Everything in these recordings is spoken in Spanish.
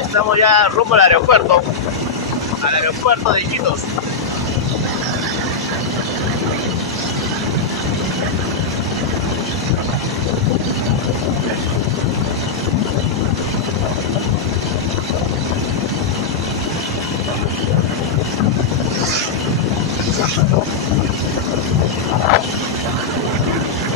Estamos ya rumbo al aeropuerto, al aeropuerto de Iquitos.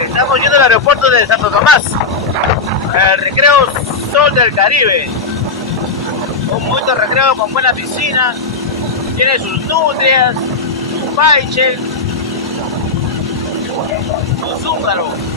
Estamos yendo al aeropuerto de Santo Tomás, el recreo Sol del Caribe. Un buen recreo con buena piscina, tiene sus nutrias, su paiche, su zúngaro.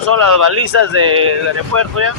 Son las balizas del aeropuerto ya.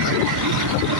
ハハハハ!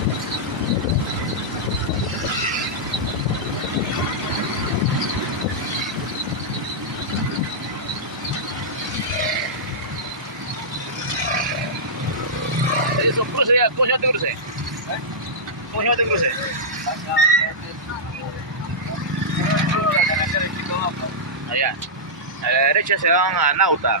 A se van a Nauta.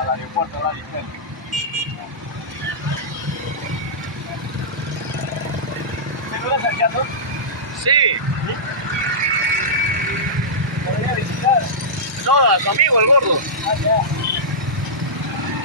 al aeropuerto, al aeropuerto. Sí. Podría visitar. No, a tu amigo, el gordo. Ah.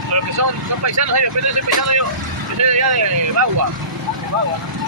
A los que son, son paisanos, ahí después soy paisano yo. Yo soy de allá Bagua. De Bagua, ¿no?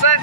Pues.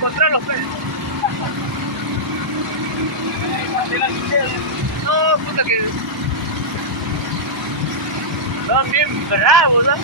Eh, fácil al izquierdo. No, puta que. Estaban bien bravos, ¿no? Sí.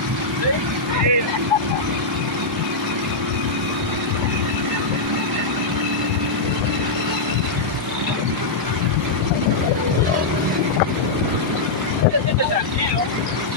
Se siente tranquilo.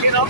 Sí, ¿no?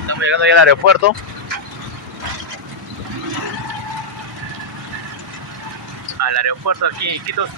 Estamos al aeropuerto. Al aeropuerto aquí en Iquitos.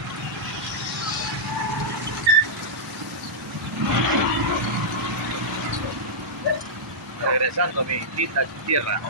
Regresando a mi linda tierra.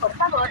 Por favor,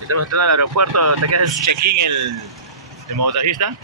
Estamos entrando al aeropuerto, te quedas check-in el, el mototajista.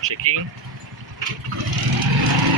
Check-in.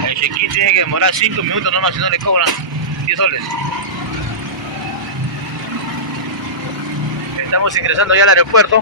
El check-in tiene que demorar 5 minutos nomás si no le cobran 10 soles. Estamos ingresando ya al aeropuerto.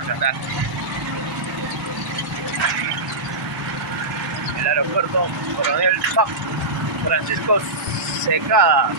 Acá está. El aeropuerto Coronel Pac Francisco Secada.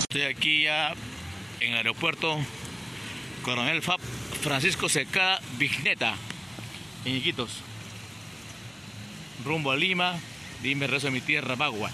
Estoy aquí ya en el aeropuerto Coronel Fab Francisco Secada Vigneta, en Iquitos. Rumbo a Lima, dime rezo de mi tierra, Bagua.